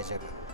大丈夫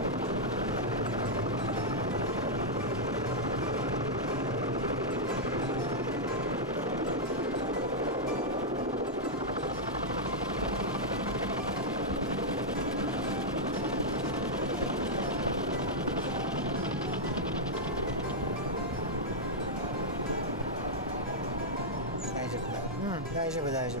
うん。大丈夫大丈夫。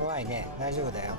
怖いね。大丈夫だよ。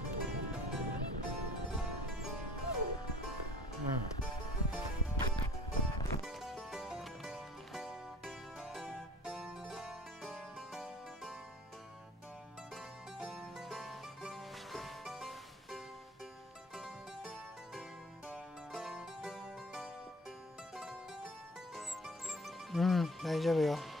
うん。うん。大丈夫よ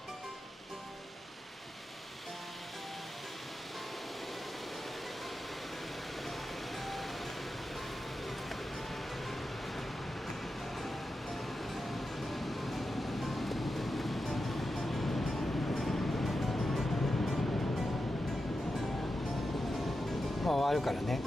まあ、あるからね。